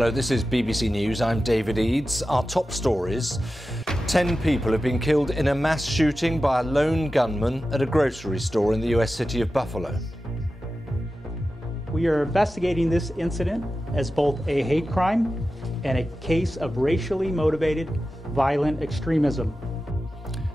Hello, this is BBC News. I'm David Eades. Our top stories. Ten people have been killed in a mass shooting by a lone gunman at a grocery store in the US city of Buffalo. We are investigating this incident as both a hate crime and a case of racially motivated violent extremism.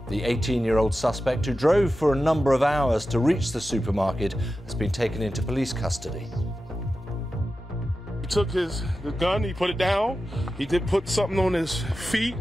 The 18 year old suspect, who drove for a number of hours to reach the supermarket, has been taken into police custody. Took his the gun, he put it down. He did put something on his feet.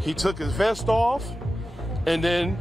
He took his vest off, and then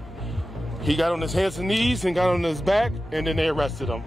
he got on his hands and knees and got on his back, and then they arrested him.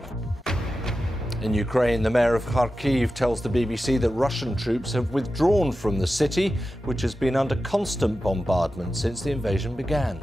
In Ukraine, the mayor of Kharkiv tells the BBC that Russian troops have withdrawn from the city, which has been under constant bombardment since the invasion began.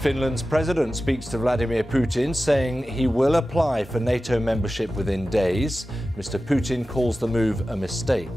Finland's president speaks to Vladimir Putin, saying he will apply for NATO membership within days. Mr. Putin calls the move a mistake.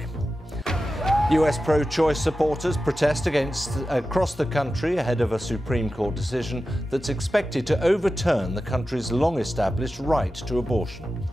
US pro choice supporters protest against across the country ahead of a Supreme Court decision that's expected to overturn the country's long established right to abortion.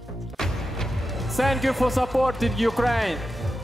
Thank you for supporting Ukraine.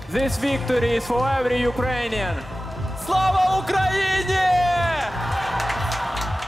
This victory is for every Ukrainian. Slava Ukraini!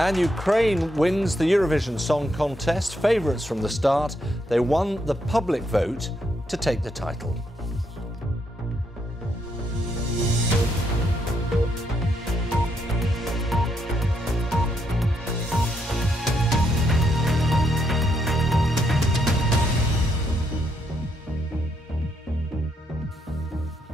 And Ukraine wins the Eurovision Song Contest. Favourites from the start, they won the public vote to take the title.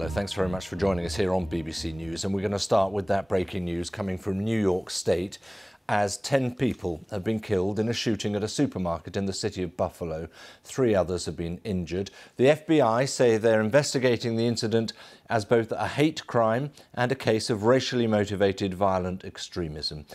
Hello, thanks very much for joining us here on BBC News. And we're going to start with that breaking news coming from New York State as 10 people have been killed in a shooting at a supermarket in the city of Buffalo. Three others have been injured. The FBI say they're investigating the incident as both a hate crime and a case of racially motivated violent extremism.